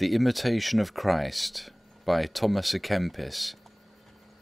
The Imitation of Christ by Thomas à Kempis,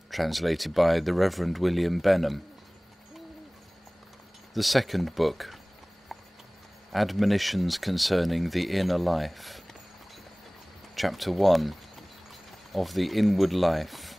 translated by the Reverend William Benham. The second book, Admonitions concerning the inner life. Chapter 1 Of the inward life.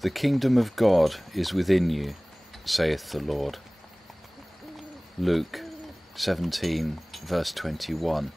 The kingdom of God is within you, saith the Lord. Luke 17, verse 21.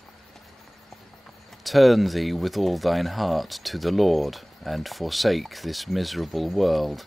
Turn thee with all thine heart to the Lord, and forsake this miserable world,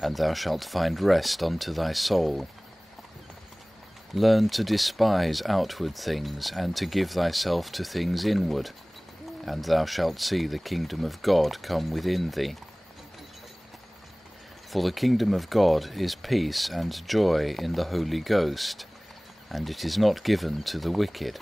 and thou shalt find rest unto thy soul. Learn to despise outward things, and to give thyself to things inward, and thou shalt see the kingdom of God come within thee. For the kingdom of God is peace and joy in the Holy Ghost, and it is not given to the wicked.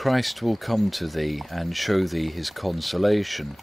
Christ will come to thee and show thee his consolation,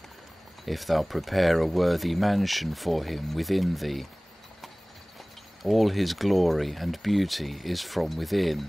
if thou prepare a worthy mansion for him within thee. All his glory and beauty is from within,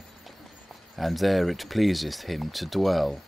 and there it pleaseth him to dwell.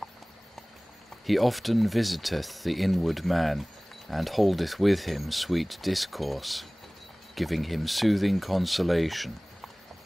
He often visiteth the inward man, and holdeth with him sweet discourse, giving him soothing consolation,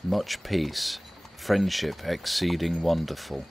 much peace, friendship exceeding wonderful.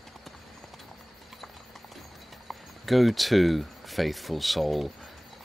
Go to, faithful soul,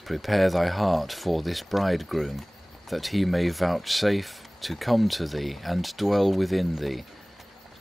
prepare thy heart for this bridegroom, that he may vouchsafe to come to thee and dwell within thee.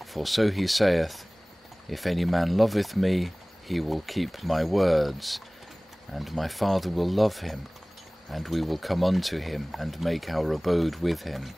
For so he saith, If any man loveth me, he will keep my words, and my Father will love him, and we will come unto him and make our abode with him.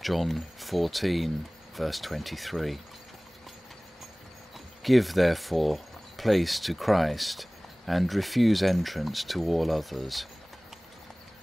John 14, verse 23. Give therefore place to Christ, and refuse entrance to all others.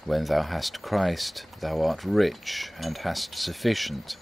When thou hast Christ, thou art rich and hast sufficient.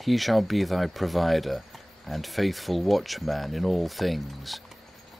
He shall be thy provider and faithful watchman in all things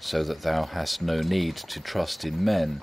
so that thou hast no need to trust in men.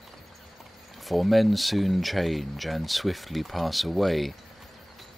For men soon change and swiftly pass away,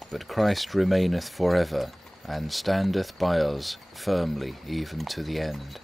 but Christ remaineth for ever, and standeth by us firmly even to the end.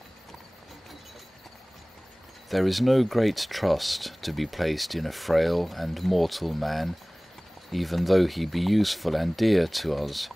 There is no great trust to be placed in a frail and mortal man, even though he be useful and dear to us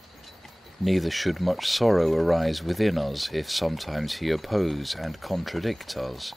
neither should much sorrow arise within us if sometimes he oppose and contradict us.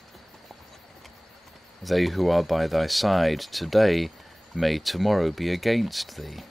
They who are by thy side today may tomorrow be against thee,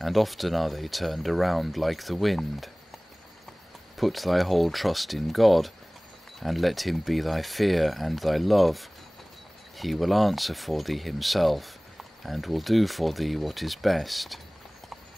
and often are they turned around like the wind. Put thy whole trust in God, and let him be thy fear and thy love. He will answer for thee himself, and will do for thee what is best.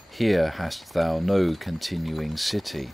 Here hast thou no continuing city.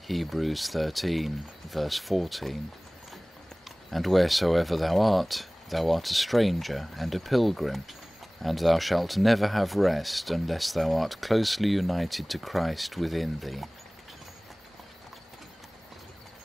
Hebrews 13, verse 14. And wheresoever thou art, thou art a stranger and a pilgrim, and thou shalt never have rest unless thou art closely united to Christ within thee.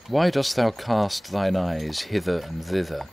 Why dost thou cast thine eyes hither and thither,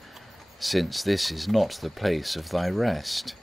since this is not the place of thy rest?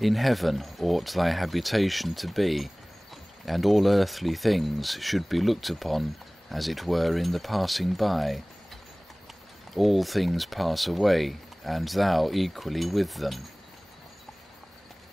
In heaven ought thy habitation to be, and all earthly things should be looked upon as it were in the passing by. All things pass away, and thou equally with them.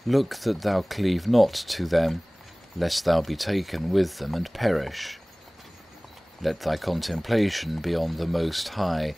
Look that thou cleave not to them, lest thou be taken with them and perish. Let thy contemplation be on the Most High,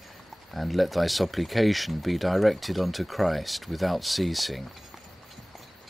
and let thy supplication be directed unto Christ without ceasing.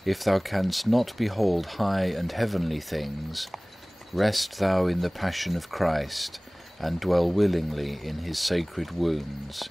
If thou canst not behold high and heavenly things, rest thou in the passion of Christ, and dwell willingly in his sacred wounds.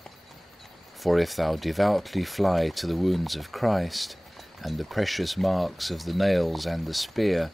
For if thou devoutly fly to the wounds of Christ, and the precious marks of the nails and the spear,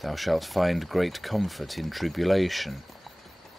thou shalt find great comfort in tribulation,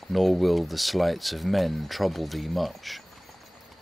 nor will the slights of men trouble thee much,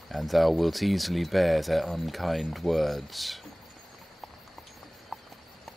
and thou wilt easily bear their unkind words.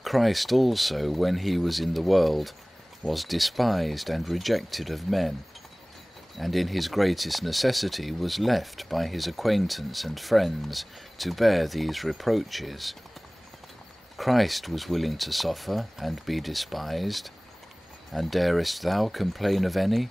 Christ also, when he was in the world, was despised and rejected of men, and in his greatest necessity was left by his acquaintance and friends to bear these reproaches. Christ was willing to suffer and be despised. and darest thou complain of any?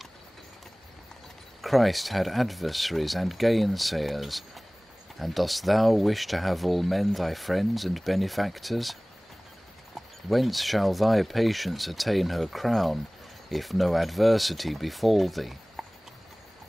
Christ had adversaries and gainsayers, and dost thou wish to have all men thy friends and benefactors? Whence shall thy patience attain her crown, if no adversity befall thee?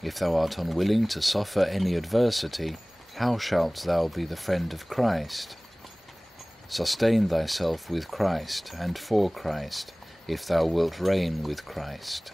If thou art unwilling to suffer any adversity, how shalt thou be the friend of Christ? Sustain thyself with Christ and for Christ, if thou wilt reign with Christ.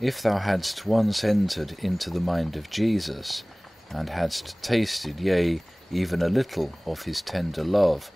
If thou hadst once entered into the mind of Jesus, and hadst tasted, yea, even a little of his tender love,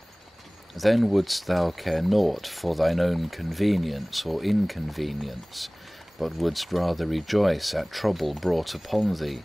then wouldst thou care naught for thine own convenience or inconvenience, but wouldst rather rejoice at trouble brought upon thee,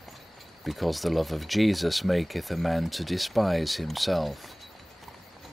because the love of Jesus maketh a man to despise himself.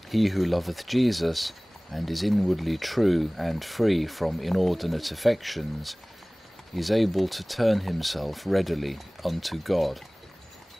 He who loveth Jesus, and is inwardly true and free from inordinate affections, is able to turn himself readily unto God,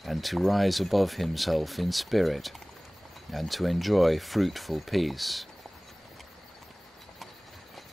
and to rise above himself in spirit, and to enjoy fruitful peace.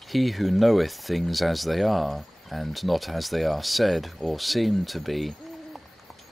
He who knoweth things as they are, and not as they are said or seem to be,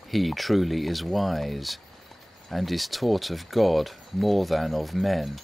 he truly is wise, and is taught of God more than of men.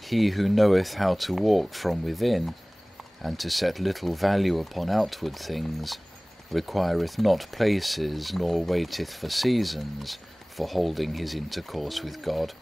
He who knoweth how to walk from within, and to set little value upon outward things, requireth not places, nor waiteth for seasons, for holding his intercourse with God.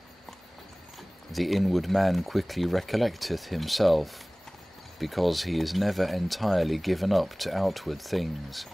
The inward man quickly recollecteth himself, because he is never entirely given up to outward things.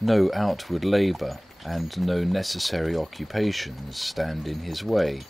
No outward labour and no necessary occupations stand in his way,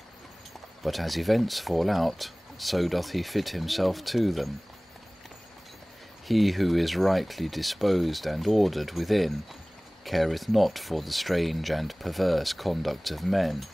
but as events fall out, so doth he fit himself to them. He who is rightly disposed and ordered within careth not for the strange and perverse conduct of men.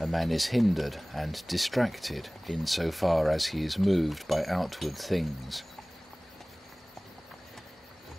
A man is hindered and distracted in so far as he is moved by outward things.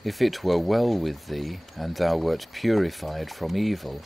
If it were well with thee, and thou wert purified from evil,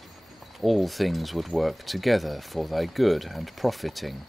all things would work together for thy good and profiting.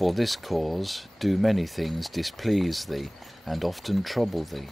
For this cause do many things displease thee, and often trouble thee,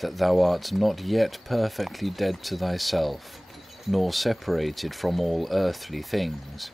that thou art not yet perfectly dead to thyself, nor separated from all earthly things.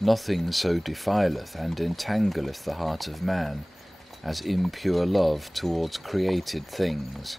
Nothing so defileth and entangleth the heart of man as impure love towards created things.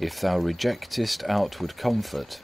If thou rejectest outward comfort,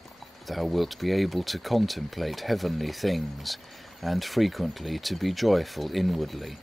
thou wilt be able to contemplate heavenly things, and frequently to be joyful inwardly.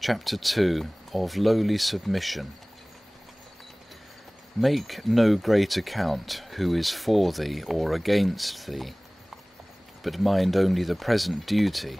Chapter 2 Of Lowly Submission Make no great account who is for thee or against thee, but mind only the present duty,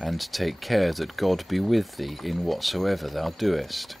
and take care that God be with thee in whatsoever thou doest.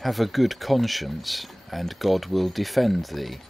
Have a good conscience, and God will defend thee.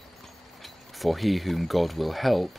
For he whom God will help,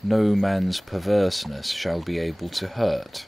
no man's perverseness shall be able to hurt.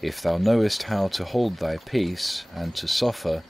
If thou knowest how to hold thy peace and to suffer,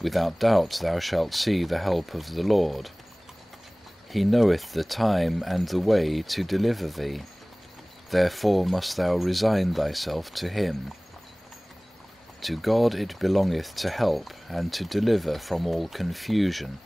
without doubt thou shalt see the help of the Lord. He knoweth the time and the way to deliver thee. Therefore must thou resign thyself to Him. To God it belongeth to help and to deliver from all confusion.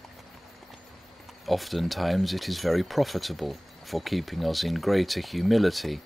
Oftentimes it is very profitable for keeping us in greater humility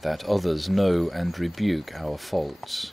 that others know and rebuke our faults.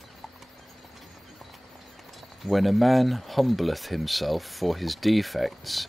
When a man humbleth himself for his defects,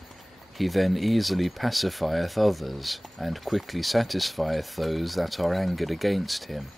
he then easily pacifieth others, and quickly satisfieth those that are angered against him.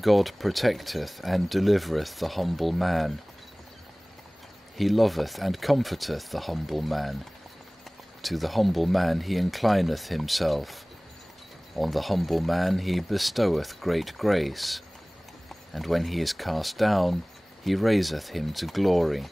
God protecteth and delivereth the humble man. He loveth and comforteth the humble man. To the humble man he inclineth himself. On the humble man he bestoweth great grace. And when he is cast down, he raiseth him to glory.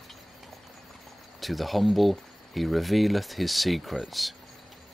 To the humble he revealeth his secrets,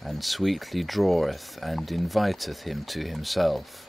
and sweetly draweth and inviteth him to himself.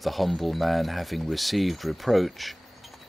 The humble man having received reproach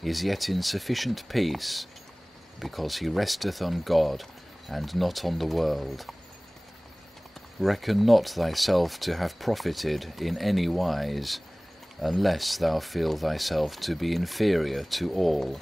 is yet in sufficient peace, because he resteth on God and not on the world. Reckon not thyself to have profited in any wise, unless thou feel thyself to be inferior to all.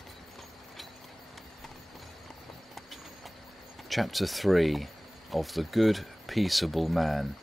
CHAPTER III Of the good, peaceable man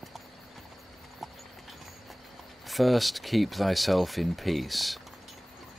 First keep thyself in peace,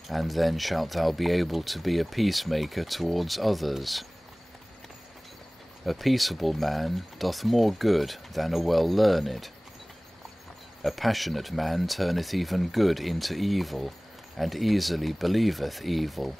and then shalt thou be able to be a peacemaker towards others. A peaceable man doth more good than a well learned. A passionate man turneth even good into evil, and easily believeth evil.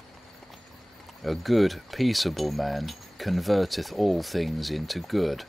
A good, peaceable man converteth all things into good.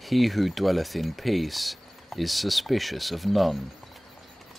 He who dwelleth in peace is suspicious of none,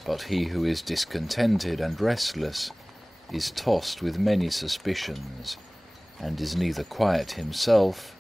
but he who is discontented and restless is tossed with many suspicions, and is neither quiet himself,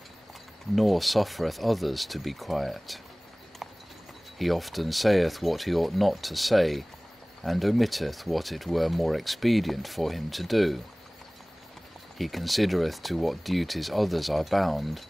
nor suffereth others to be quiet. He often saith what he ought not to say, and omitteth what it were more expedient for him to do. He considereth to what duties others are bound,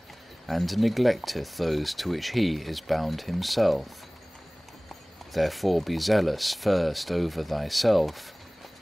and neglecteth those to which he is bound himself. Therefore be zealous first over thyself,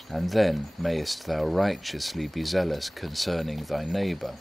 and then mayest thou righteously be zealous concerning thy neighbour.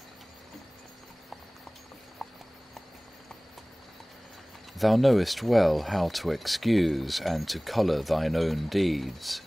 Thou knowest well how to excuse and to colour thine own deeds,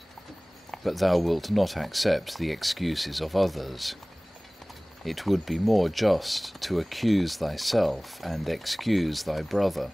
but thou wilt not accept the excuses of others. It would be more just to accuse thyself and excuse thy brother.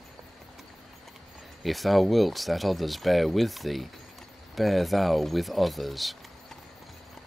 If thou wilt that others bear with thee, bear thou with others.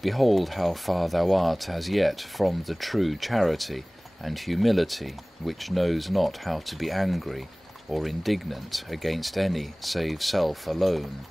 Behold how far thou art as yet from the true charity and humility which knows not how to be angry or indignant against any save self alone.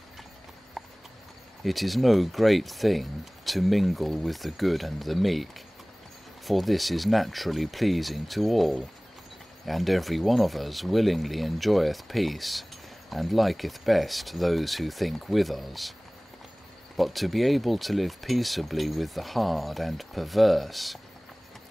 It is no great thing to mingle with the good and the meek, for this is naturally pleasing to all, and every one of us willingly enjoyeth peace and liketh best those who think with us. But to be able to live peaceably with the hard and perverse,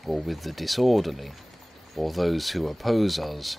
or with the disorderly, or those who oppose us,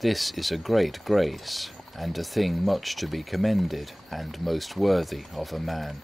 this is a great grace, and a thing much to be commended, and most worthy of a man.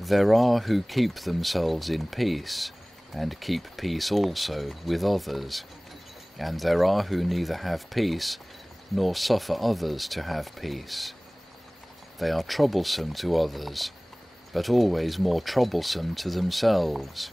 There are who keep themselves in peace, and keep peace also with others and there are who neither have peace nor suffer others to have peace. They are troublesome to others, but always more troublesome to themselves.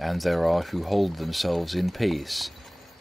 And there are who hold themselves in peace,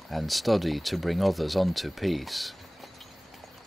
and study to bring others unto peace.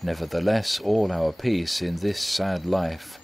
Nevertheless, all our peace in this sad life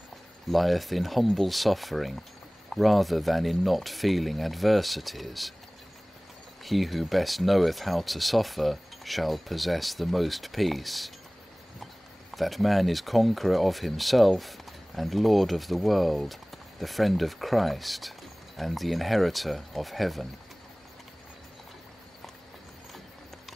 lieth in humble suffering, rather than in not feeling adversities. He who best knoweth how to suffer shall possess the most peace. That man is conqueror of himself and Lord of the world, the friend of Christ, and the inheritor of heaven.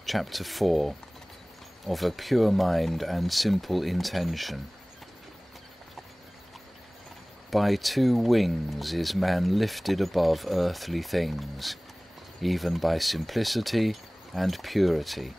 Chapter 4 Of a pure mind and simple intention. By two wings is man lifted above earthly things even by simplicity and purity.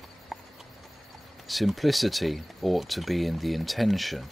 Simplicity ought to be in the intention,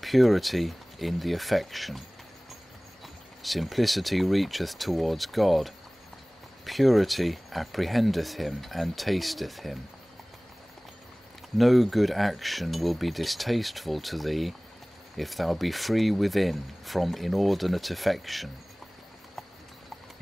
purity in the affection. Simplicity reacheth towards God, purity apprehendeth Him and tasteth Him. No good action will be distasteful to thee if thou be free within from inordinate affection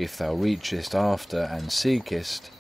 if thou reachest after and seekest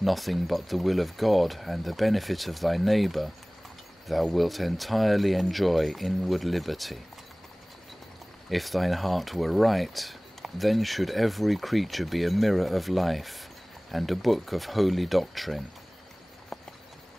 nothing but the will of God and the benefit of thy neighbour, thou wilt entirely enjoy inward liberty. If thine heart were right, then should every creature be a mirror of life and a book of holy doctrine.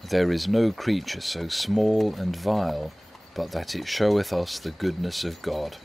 There is no creature so small and vile but that it showeth us the goodness of God.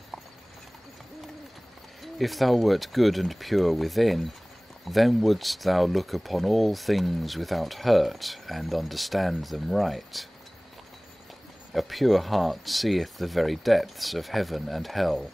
If thou wert good and pure within, then wouldst thou look upon all things without hurt and understand them right. A pure heart seeth the very depths of heaven and hell.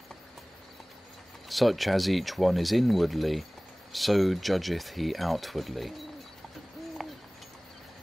Such as each one is inwardly, so judgeth he outwardly.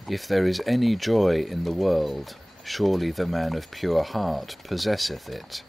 If there is any joy in the world, surely the man of pure heart possesseth it,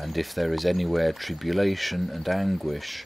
and if there is anywhere tribulation and anguish,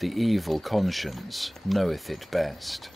the evil conscience knoweth it best.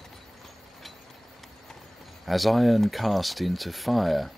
As iron cast into fire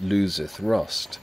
loseth rust,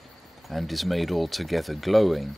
and is made altogether glowing,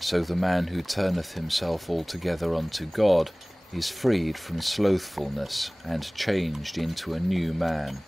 so the man who turneth himself altogether unto God is freed from slothfulness and changed into a new man.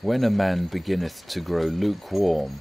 When a man beginneth to grow lukewarm,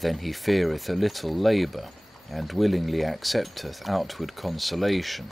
then he feareth a little labour, and willingly accepteth outward consolation.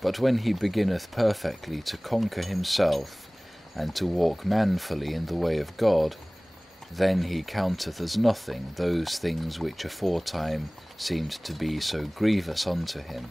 But when he beginneth perfectly to conquer himself, and to walk manfully in the way of God, then he counteth as nothing those things which aforetime seemed to be so grievous unto him.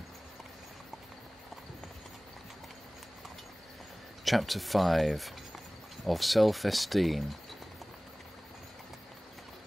Chapter 5 Of Self-Esteem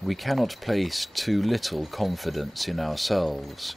We cannot place too little confidence in ourselves,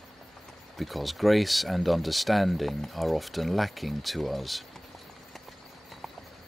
because grace and understanding are often lacking to us.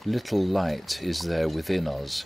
Little light is there within us,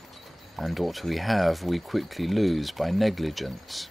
and what we have we quickly lose by negligence.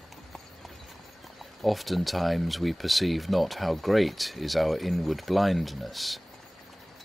Oftentimes we perceive not how great is our inward blindness.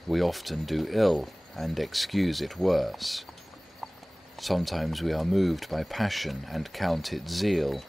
We often do ill and excuse it worse. Sometimes we are moved by passion and count it zeal.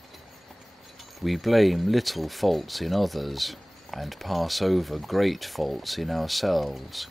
We blame little faults in others and pass over great faults in ourselves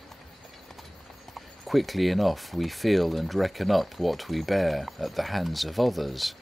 quickly enough we feel and reckon up what we bear at the hands of others,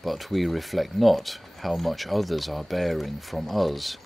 but we reflect not how much others are bearing from us.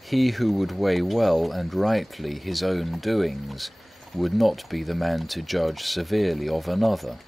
He who would weigh well and rightly his own doings would not be the man to judge severely of another.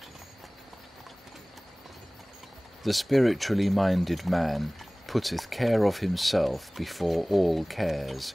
The spiritually minded man putteth care of himself before all cares,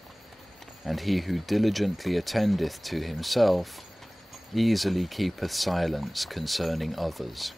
and he who diligently attendeth to himself easily keepeth silence concerning others.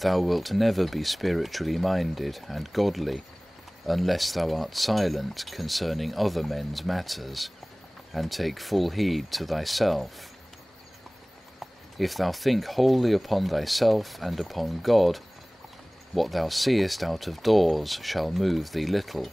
Thou wilt never be spiritually minded and godly unless thou art silent concerning other men's matters and take full heed to thyself. If thou think wholly upon thyself and upon God, what thou seest out of doors shall move thee little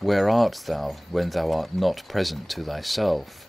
where art thou when thou art not present to thyself?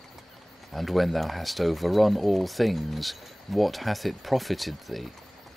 And when thou hast overrun all things, what hath it profited thee,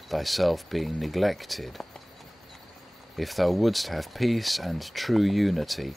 thyself being neglected? If thou wouldst have peace and true unity,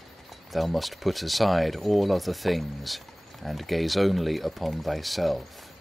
thou must put aside all other things, and gaze only upon thyself.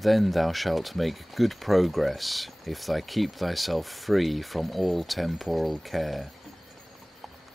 Then thou shalt make good progress if thou keep thyself free from all temporal care.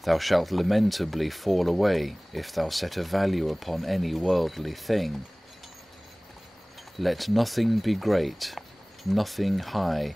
Thou shalt lamentably fall away if thou set a value upon any worldly thing. Let nothing be great, nothing high,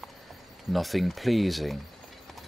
nothing pleasing,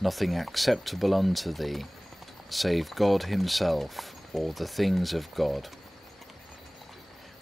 nothing acceptable unto thee, save God Himself or the things of God.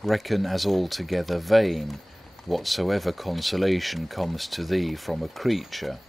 Reckon as altogether vain whatsoever consolation comes to thee from a creature.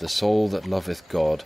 The soul that loveth God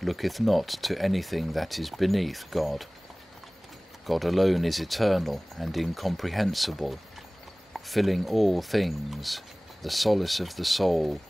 looketh not to anything that is beneath God. God alone is eternal and incomprehensible, filling all things, the solace of the soul,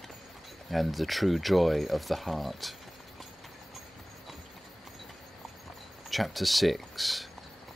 and the true joy of the heart. Chapter 6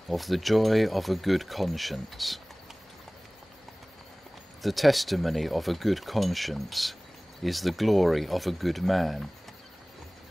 Of the Joy of a Good Conscience the testimony of a good conscience is the glory of a good man.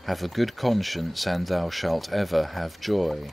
Have a good conscience and thou shalt ever have joy.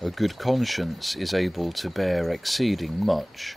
A good conscience is able to bear exceeding much,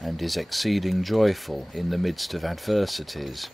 and is exceeding joyful in the midst of adversities.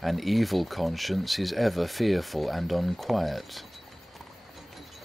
An evil conscience is ever fearful and unquiet.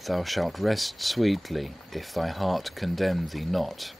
Thou shalt rest sweetly if thy heart condemn thee not.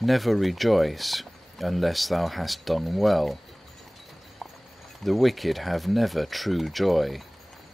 Never rejoice unless thou hast done well. The wicked have never true joy,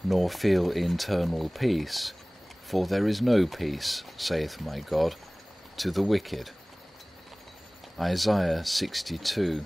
nor feel internal peace, for there is no peace, saith my God, to the wicked. Isaiah 62,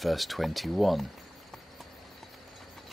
verse 21.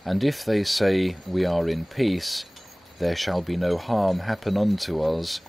And if they say, We are in peace, there shall be no harm happen unto us,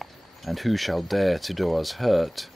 and who shall dare to do us hurt?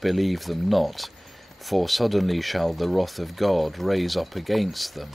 Believe them not, for suddenly shall the wrath of God raise up against them,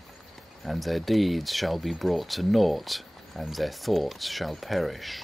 and their deeds shall be brought to naught, and their thoughts shall perish.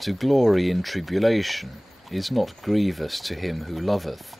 To glory in tribulation is not grievous to him who loveth,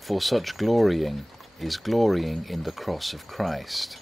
for such glorying is glorying in the cross of Christ.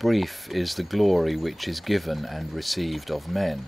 Brief is the glory which is given and received of men.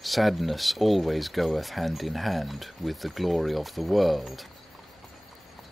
Sadness always goeth hand in hand with the glory of the world.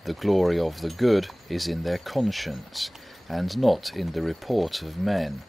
The glory of the good is in their conscience, and not in the report of men.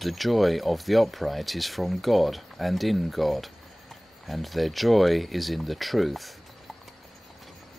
The joy of the upright is from God and in God, and their joy is in the truth.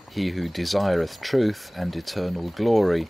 He who desireth truth and eternal glory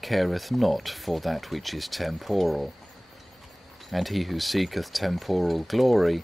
careth not for that which is temporal. And he who seeketh temporal glory,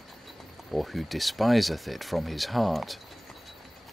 or who despiseth it from his heart,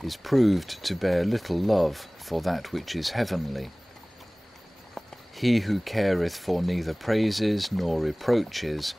is proved to bear little love for that which is heavenly. He who careth for neither praises nor reproaches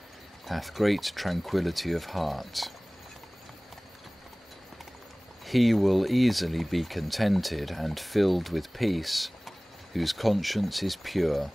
hath great tranquillity of heart. He will easily be contented and filled with peace, whose conscience is pure.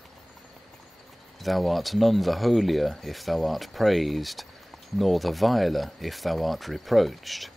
Thou art none the holier if thou art praised, nor the viler if thou art reproached.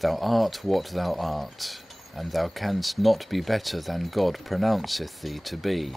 Thou art what thou art, and thou canst not be better than God pronounceth thee to be.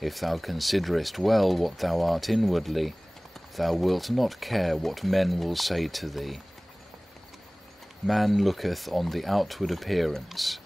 If thou considerest well what thou art inwardly, thou wilt not care what men will say to thee. Man looketh on the outward appearance,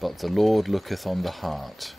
but the Lord looketh on the heart.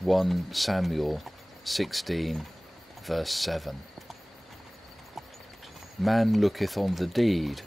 1 Samuel 16, verse 7. Man looketh on the deed,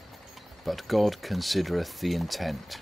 but God considereth the intent.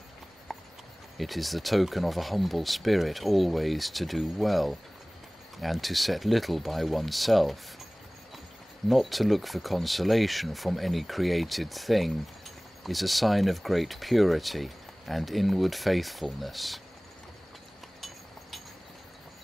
It is the token of a humble spirit always to do well, and to set little by oneself, not to look for consolation from any created thing is a sign of great purity and inward faithfulness.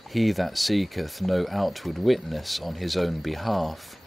He that seeketh no outward witness on his own behalf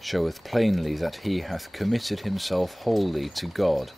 showeth plainly that he hath committed himself wholly to God.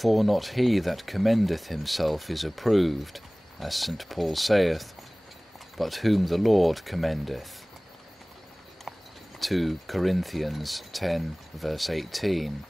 For not he that commendeth himself is approved, as St. Paul saith, but whom the Lord commendeth. 2 Corinthians 10 verse 18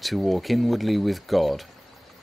To walk inwardly with God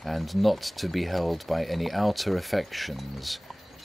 and not to be held by any outer affections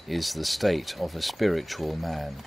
is the state of a spiritual man.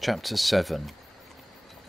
Chapter 7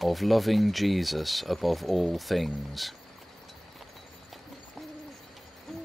Of loving Jesus above all things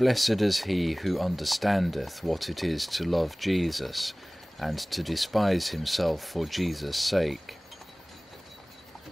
Blessed is he who understandeth what it is to love Jesus and to despise himself for Jesus' sake.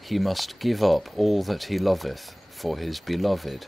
He must give up all that he loveth for his beloved,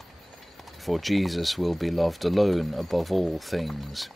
for Jesus will be loved alone above all things.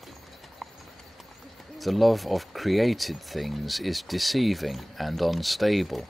The love of created things is deceiving and unstable,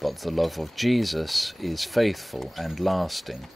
but the love of Jesus is faithful and lasting.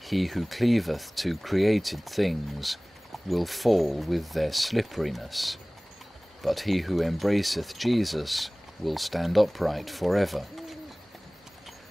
He who cleaveth to created things will fall with their slipperiness, but he who embraceth Jesus will stand upright for ever.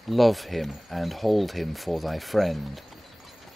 Love him and hold him for thy friend,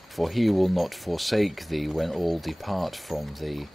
for he will not forsake thee when all depart from thee,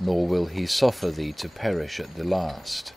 nor will he suffer thee to perish at the last.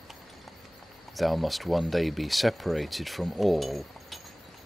Thou must one day be separated from all,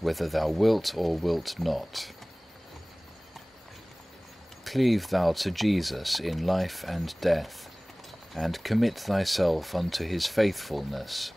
whether thou wilt or wilt not. Cleave thou to Jesus in life and death, and commit thyself unto his faithfulness,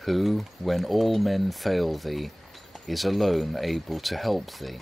who, when all men fail thee, is alone able to help thee.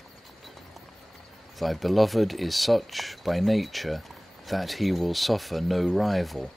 Thy beloved is such by nature that he will suffer no rival,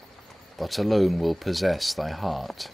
but alone will possess thy heart,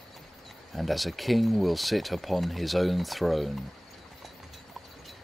and as a king will sit upon his own throne.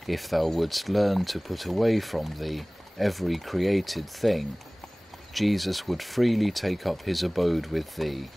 If thou wouldst learn to put away from thee every created thing, Jesus would freely take up his abode with thee.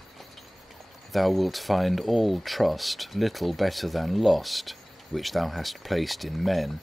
thou wilt find all trust little better than lost, which thou hast placed in men,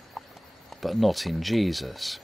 but not in Jesus.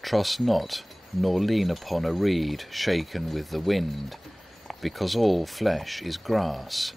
Trust not, nor lean upon a reed shaken with the wind, because all flesh is grass,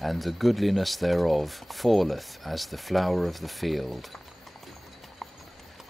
and the goodliness thereof falleth as the flower of the field.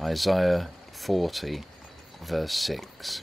Isaiah 40, verse 6.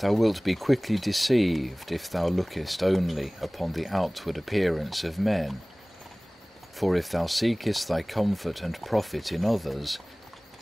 Thou wilt be quickly deceived if thou lookest only upon the outward appearance of men. For if thou seekest thy comfort and profit in others,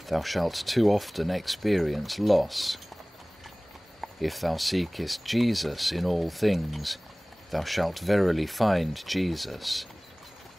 thou shalt too often experience loss. If thou seekest Jesus in all things, thou shalt verily find Jesus.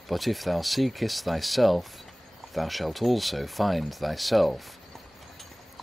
But if thou seekest thyself, thou shalt also find thyself,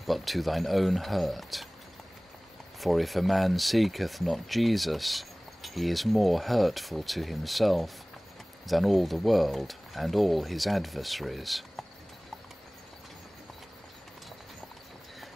but to thine own hurt. For if a man seeketh not Jesus, he is more hurtful to himself than all the world and all his adversaries.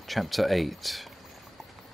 Chapter 8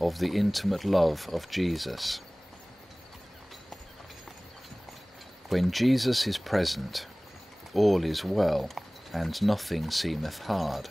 Of the Intimate Love of Jesus When Jesus is present, all is well, and nothing seemeth hard.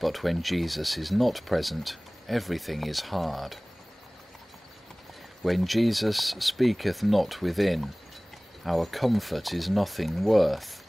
But when Jesus is not present, everything is hard. When Jesus speaketh not within, our comfort is nothing worth.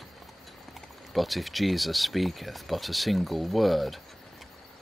But if Jesus speaketh but a single word,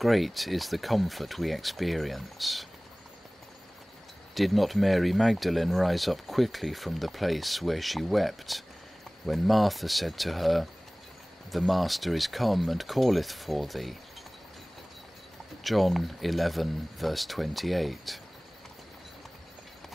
great is the comfort we experience. Did not Mary Magdalene rise up quickly from the place where she wept, when Martha said to her, The Master is come and calleth for thee? John 11 verse 28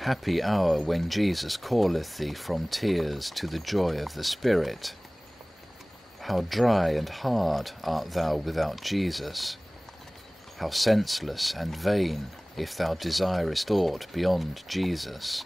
Happy hour when Jesus calleth thee from tears to the joy of the Spirit. How dry and hard art thou without Jesus! How senseless and vain if thou desirest aught beyond Jesus!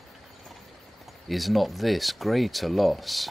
Is not this greater loss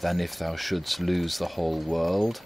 than if thou shouldst lose the whole world?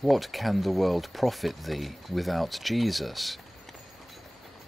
What can the world profit thee without Jesus?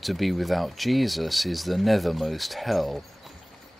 To be without Jesus is the nethermost hell,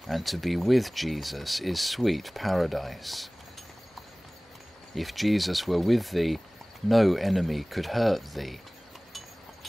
and to be with Jesus is sweet paradise. If Jesus were with thee, no enemy could hurt thee.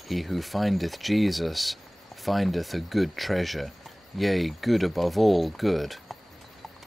He who findeth Jesus findeth a good treasure, yea, good above all good.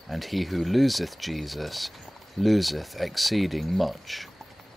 And he who loseth Jesus loseth exceeding much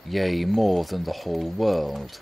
yea, more than the whole world.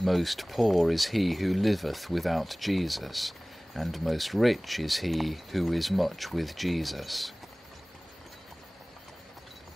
Most poor is he who liveth without Jesus, and most rich is he who is much with Jesus.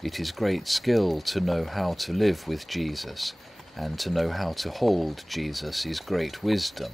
It is great skill to know how to live with Jesus, and to know how to hold Jesus is great wisdom.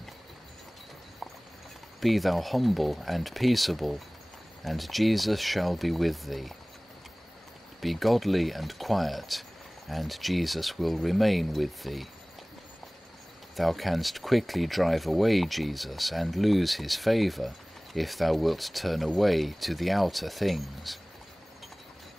Be thou humble and peaceable, and Jesus shall be with thee. Be godly and quiet, and Jesus will remain with thee. Thou canst quickly drive away Jesus and lose his favour if thou wilt turn away to the outer things.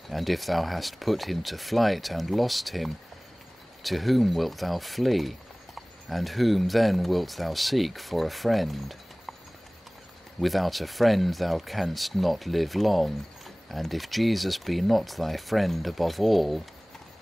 And if thou hast put him to flight and lost him, to whom wilt thou flee? And whom then wilt thou seek for a friend? Without a friend thou canst not live long, and if Jesus be not thy friend above all,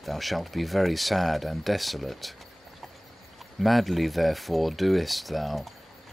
thou shalt be very sad and desolate. Madly therefore doest thou,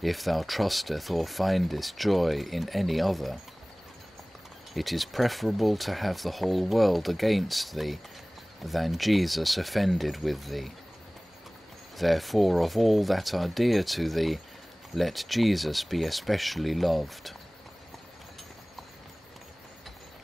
if thou trusteth or findest joy in any other. It is preferable to have the whole world against thee, than Jesus offended with thee. Therefore of all that are dear to thee, let Jesus be especially loved.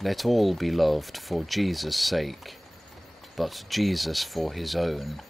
Let all be loved for Jesus' sake but Jesus for his own.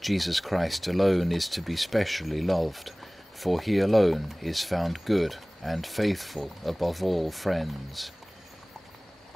Jesus Christ alone is to be specially loved, for he alone is found good and faithful above all friends.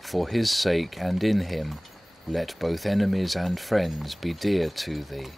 For his sake and in him let both enemies and friends be dear to thee,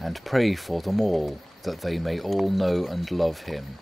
and pray for them all, that they may all know and love him.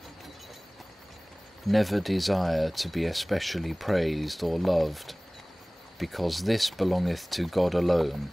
Never desire to be especially praised or loved, because this belongeth to God alone,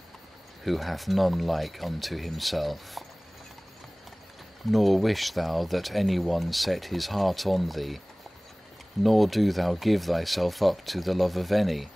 who hath none like unto himself. Nor wish thou that any one set his heart on thee, nor do thou give thyself up to the love of any,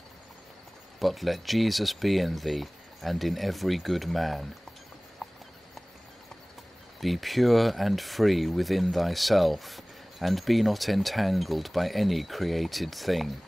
but let Jesus be in thee and in every good man. Be pure and free within thyself, and be not entangled by any created thing.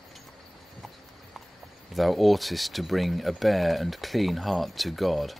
Thou oughtest to bring a bare and clean heart to God,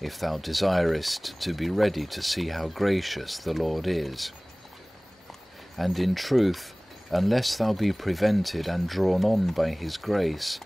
if thou desirest to be ready to see how gracious the Lord is. And in truth, unless thou be prevented and drawn on by His grace,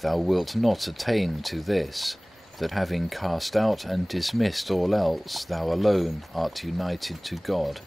thou wilt not attain to this, that having cast out and dismissed all else, thou alone art united to God.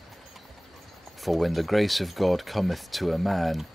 For when the grace of God cometh to a man,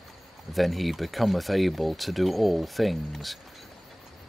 then he becometh able to do all things.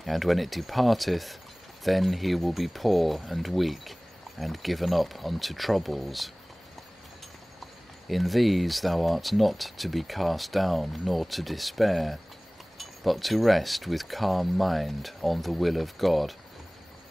And when it departeth, then he will be poor and weak, and given up unto troubles. In these thou art not to be cast down, nor to despair, but to rest with calm mind on the will of God,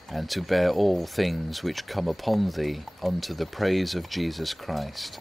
and to bear all things which come upon thee unto the praise of Jesus Christ.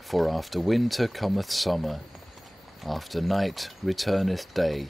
For after winter cometh summer, after night returneth day,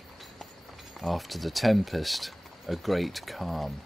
after the tempest a great calm.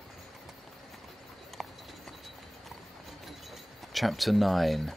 Chapter 9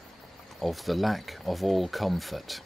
Of the Lack of All Comfort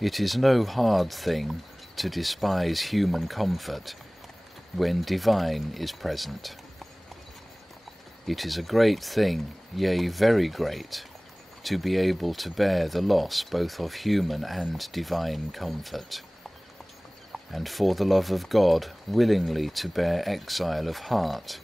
It is no hard thing to despise human comfort when divine is present. It is a great thing, yea, very great, to be able to bear the loss both of human and divine comfort, and for the love of God willingly to bear exile of heart,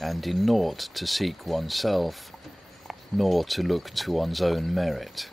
and in naught to seek oneself, nor to look to one's own merit.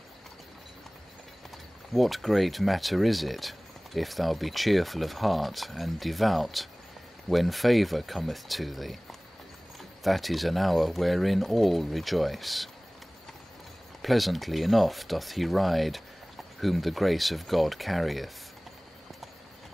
What great matter is it, if thou be cheerful of heart and devout, when favour cometh to thee? That is an hour wherein all rejoice. Pleasantly enough doth he ride, whom the grace of God carrieth.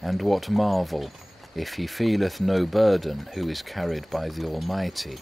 And what marvel, if he feeleth no burden who is carried by the Almighty,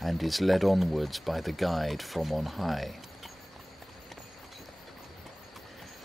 and is led onwards by the guide from on high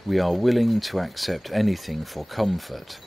we are willing to accept anything for comfort,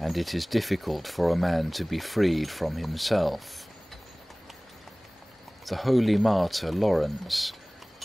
and it is difficult for a man to be freed from himself. The holy martyr Lawrence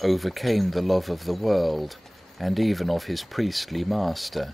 overcame the love of the world and even of his priestly master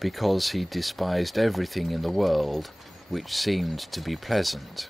because he despised everything in the world which seemed to be pleasant.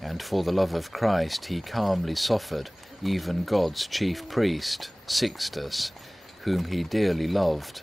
And for the love of Christ he calmly suffered even God's chief priest, Sixtus, whom he dearly loved,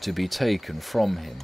to be taken from him.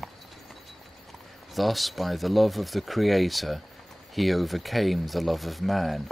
Thus, by the love of the Creator, he overcame the love of man,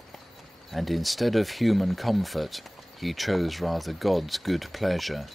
and instead of human comfort, he chose rather God's good pleasure.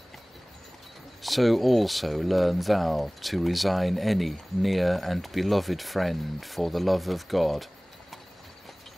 So also learn thou to resign any near and beloved friend for the love of God,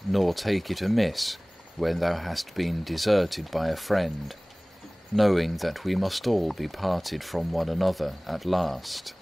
nor take it amiss when thou hast been deserted by a friend, knowing that we must all be parted from one another at last.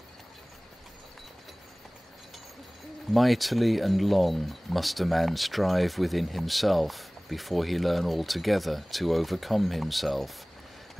Mightily and long must a man strive within himself before he learn altogether to overcome himself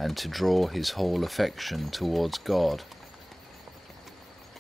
and to draw his whole affection towards God.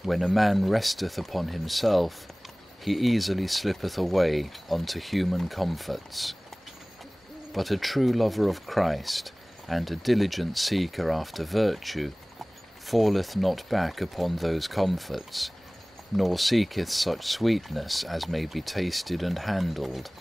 When a man resteth upon himself, he easily slippeth away unto human comforts. But a true lover of Christ and a diligent seeker after virtue, falleth not back upon those comforts, nor seeketh such sweetness as may be tasted and handled,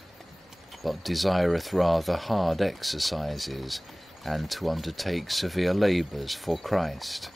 but desireth rather hard exercises, and to undertake severe labours for Christ.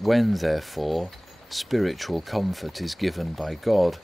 When, therefore, spiritual comfort is given by God,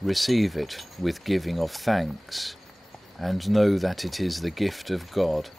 receive it with giving of thanks, and know that it is the gift of God,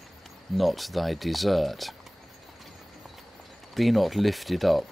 not thy desert. Be not lifted up,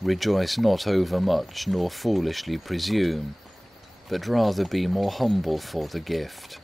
rejoice not overmuch, nor foolishly presume, but rather be more humble for the gift,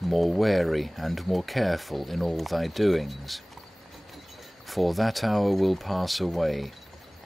more wary and more careful in all thy doings. For that hour will pass away,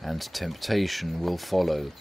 and temptation will follow.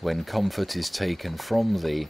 When comfort is taken from thee,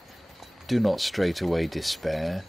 do not straightway despair,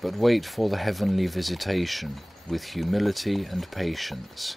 but wait for the heavenly visitation with humility and patience,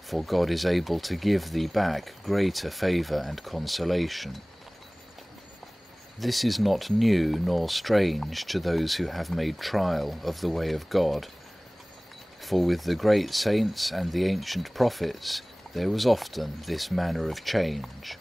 for God is able to give thee back greater favour and consolation. This is not new nor strange to those who have made trial of the way of God, for with the great saints and the ancient prophets there was often this manner of change.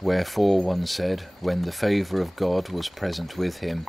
Wherefore one said, when the favour of God was present with him,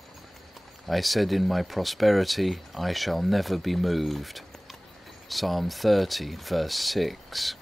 I said in my prosperity, I shall never be moved. Psalm 30, verse 6.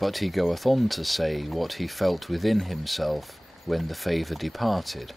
But he goeth on to say what he felt within himself when the favour departed.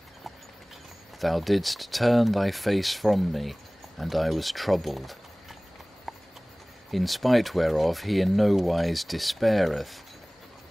Thou didst turn thy face from me, and I was troubled. In spite whereof he in no wise despaireth,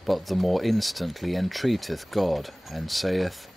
but the more instantly entreateth God, and saith,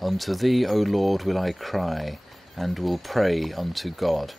Unto Thee, O Lord, will I cry, and will pray unto God.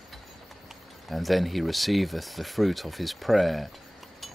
And then he receiveth the fruit of his prayer,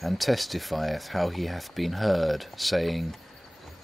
and testifieth how he hath been heard, saying,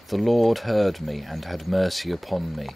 The Lord heard me and had mercy upon me.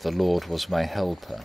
The Lord was my helper.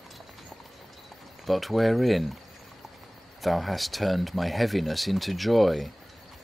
But wherein? Thou hast turned my heaviness into joy.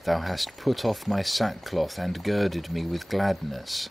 Thou hast put off my sackcloth and girded me with gladness.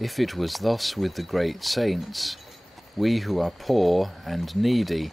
If it was thus with the great saints, we who are poor and needy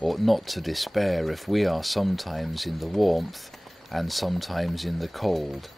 ought not to despair if we are sometimes in the warmth and sometimes in the cold.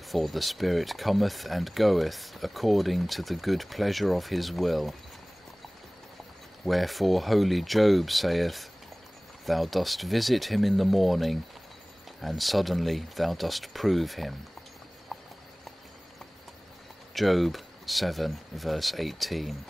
For the Spirit cometh and goeth according to the good pleasure of His will. Wherefore holy Job saith, Thou dost visit him in the morning, and suddenly thou dost prove him. Job 7 verse 18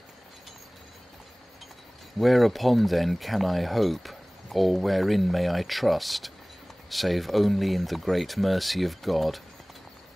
Whereupon then can I hope, or wherein may I trust? Save only in the great mercy of God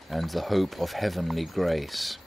and the hope of heavenly grace.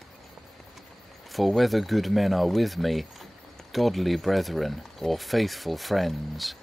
For whether good men are with me, godly brethren, or faithful friends,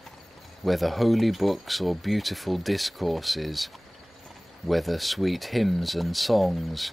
whether holy books or beautiful discourses, whether sweet hymns and songs,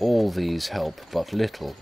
all these help but little,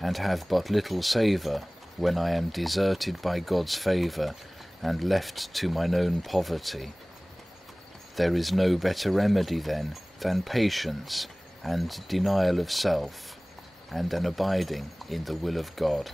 and have but little savour when I am deserted by God's favour and left to mine own poverty. There is no better remedy then than patience and denial of self and an abiding in the will of God.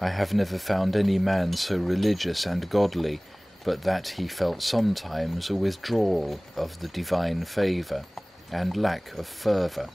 I have never found any man so religious and godly but that he felt sometimes a withdrawal of the divine favour and lack of fervour.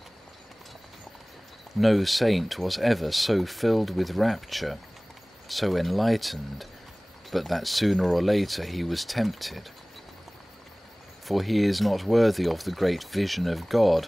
No saint was ever so filled with rapture, so enlightened, but that sooner or later he was tempted. For he is not worthy of the great vision of God,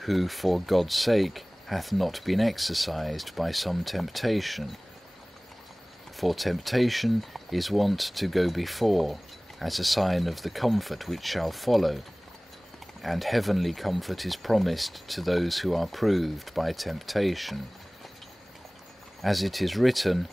who for God's sake hath not been exercised by some temptation. For temptation is wont to go before, as a sign of the comfort which shall follow, and heavenly comfort is promised to those who are proved by temptation. As it is written,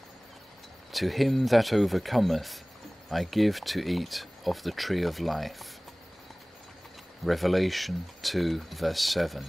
to him that overcometh, I give to eat of the tree of life. Revelation 2 verse 7.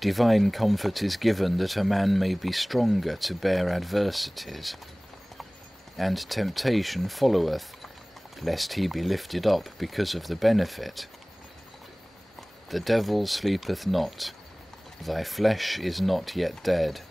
Divine comfort is given that a man may be stronger to bear adversities. And temptation followeth, lest he be lifted up because of the benefit. The devil sleepeth not, thy flesh is not yet dead.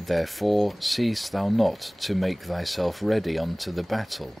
Therefore cease thou not to make thyself ready unto the battle,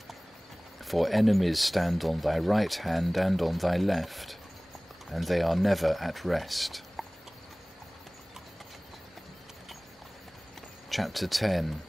for enemies stand on thy right hand and on thy left, and they are never at rest. Chapter 10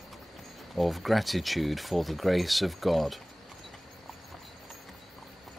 Of Gratitude for the Grace of God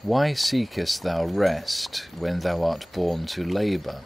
Why seekest thou rest when thou art born to labour?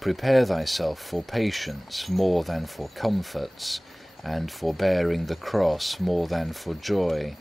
Prepare thyself for patience more than for comforts, and for bearing the cross more than for joy.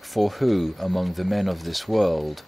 For who among the men of this world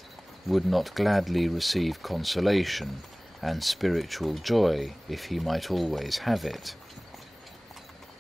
would not gladly receive consolation and spiritual joy if he might always have it?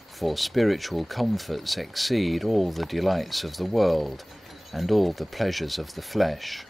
For spiritual comforts exceed all the delights of the world, and all the pleasures of the flesh.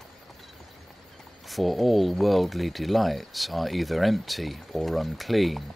For all worldly delights are either empty or unclean,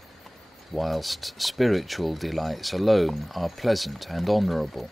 whilst spiritual delights alone are pleasant and honourable,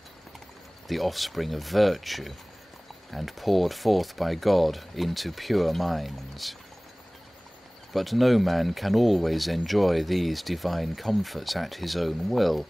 the offspring of virtue, and poured forth by God into pure minds. But no man can always enjoy these divine comforts at his own will,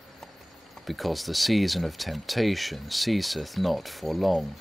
because the season of temptation ceaseth not for long.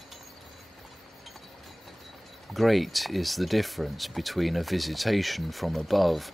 Great is the difference between a visitation from above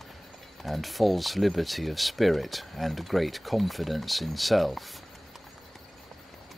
and false liberty of spirit and great confidence in self.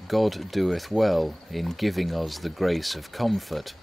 God doeth well in giving us the grace of comfort,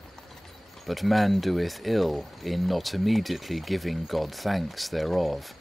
but man doeth ill in not immediately giving God thanks thereof.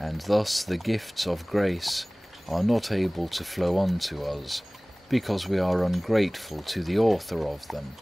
And thus the gifts of grace are not able to flow unto us, because we are ungrateful to the author of them,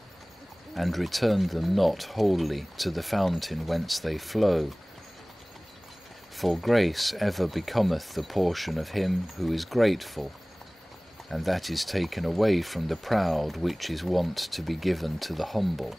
and return them not wholly to the fountain whence they flow. For grace ever becometh the portion of him who is grateful, and that is taken away from the proud which is wont to be given to the humble.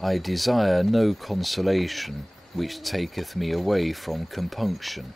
I desire no consolation which taketh me away from compunction.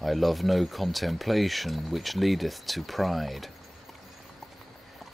I love no contemplation which leadeth to pride.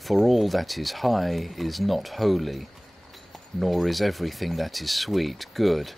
For all that is high is not holy, nor is everything that is sweet good.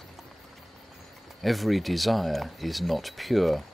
Every desire is not pure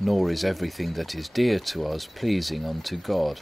nor is everything that is dear to us pleasing unto God.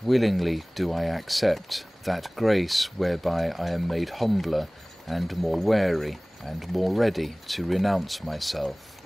Willingly do I accept that grace whereby I am made humbler and more wary and more ready to renounce myself.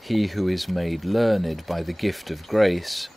He who is made learned by the gift of grace,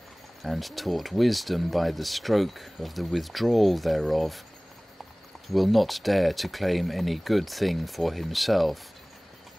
and taught wisdom by the stroke of the withdrawal thereof, will not dare to claim any good thing for himself,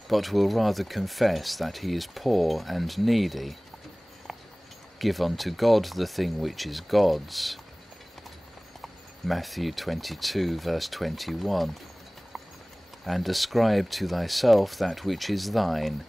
but will rather confess that he is poor and needy. Give unto God the thing which is God's. Matthew 22 verse 21 And ascribe to thyself that which is thine,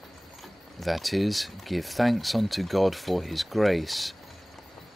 that is, give thanks unto God for his grace,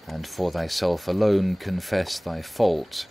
and for thyself alone confess thy fault,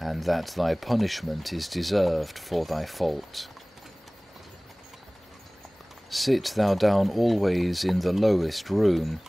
and that thy punishment is deserved for thy fault. Sit thou down always in the lowest room,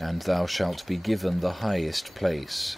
and thou shalt be given the highest place.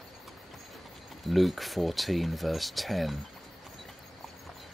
Luke 14 verse 10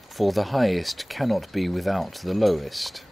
For the highest cannot be without the lowest.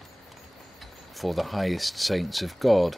For the highest saints of God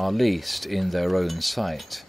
are least in their own sight,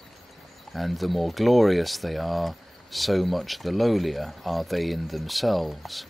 and the more glorious they are, so much the lowlier are they in themselves.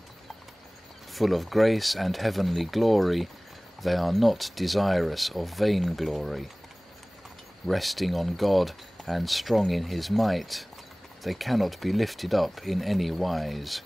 Full of grace and heavenly glory, they are not desirous of vain glory. Resting on God and strong in His might, they cannot be lifted up in any wise.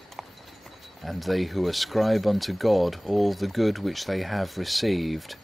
And they who ascribe unto God all the good which they have received,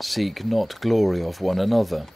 seek not glory of one another,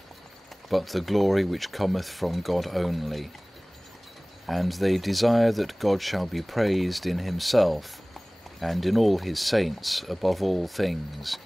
but the glory which cometh from God only. And they desire that God shall be praised in Himself, and in all his saints above all things,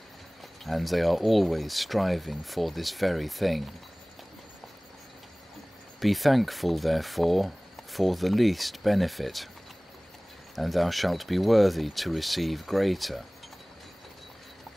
and they are always striving for this very thing. Be thankful, therefore, for the least benefit, and thou shalt be worthy to receive greater.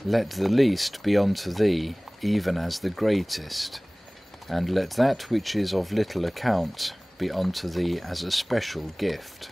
Let the least be unto thee even as the greatest, and let that which is of little account be unto thee as a special gift.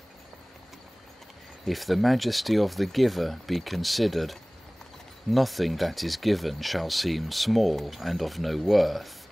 If the majesty of the giver be considered, nothing that is given shall seem small and of no worth.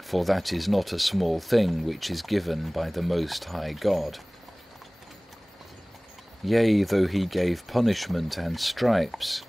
For that is not a small thing which is given by the Most High God. Yea, though He gave punishment and stripes,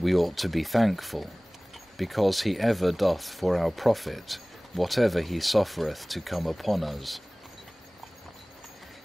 we ought to be thankful, because He ever doth for our profit whatever He suffereth to come upon us.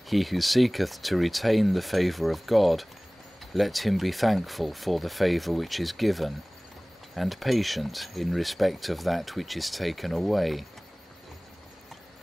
He who seeketh to retain the favour of God, let him be thankful for the favour which is given, and patient in respect of that which is taken away.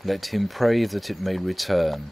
Let him pray that it may return.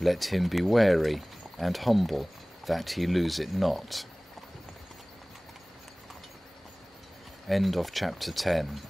Let him be wary and humble that he lose it not. End of chapter 10.